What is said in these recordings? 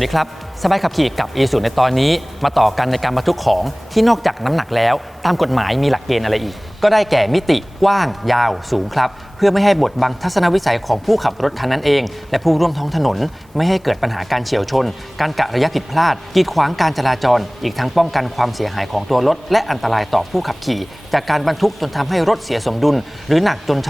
วัสดีครับ สบายขับขี่กับอีสุในตอนนี้มาต่อกันในการบรรทุกของที่นอกจากน้ำหนักแล้ว ตามกฎหมายมีหลักเกณฑ์อะไรอีก ก็ได้แก่มิติกว้างยาวสูงครับ พื่อไม่ให้บดบังทัศนวิสัยของผู้ขับรถคันนั้นเอง และผู้ร่วมท้องถนน ไม่ให้เกิดปัญหาการเฉียวชน การกะระยะผิดพลาด กีดขวางการจราจร อีกทั้งป้องกันความเสียหายของตัวรถ และอันตรายต่อผู้ขับขี่ จากการบรรทุกจนทำให้รถเสียสมดุล หรือหนักจนช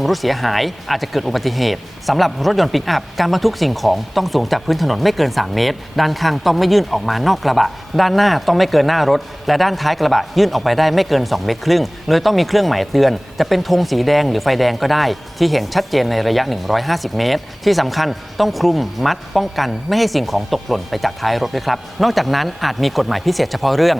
ำรุดเสียหาย อาจจะเกิดอุบัติเหตุสำหรับรถยนต์ปิกอัพการบรรทุกสิ่งของต้องสูงจากพื้นถนนไม่เกิน 3 เมตร ด้านข้างต้องไม่ยื่นออกมานอกกระบะ ด้านหน้าต้องไม่เกินหน้ารถ และด้านท้ายกระบะยื่นออกไปได้ไม่เกิน 2 เมตรครึ่ง โดยต้องมีเครื่องหมายเตือน จะเป็นธงสีแดงหรือไฟแดงก็ได้ที่เห็นชัดเจนในระยะ 150 เมตร ที่สำคัญต้องคลุมมัดป้องกันไม่ให้สิ่งของตกหล่นไปจากท้ายรถด้วยครับ นอกจากนั้นอาจมีกฎหมายพิเศษเฉพาะเรื่อง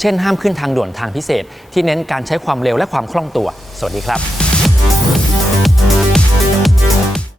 เช่นห้ามขึ้นทางด่วนทางพิเศษ ที่เน้นการใช้ความเร็วและความคล่องตัว สวัสดีครับ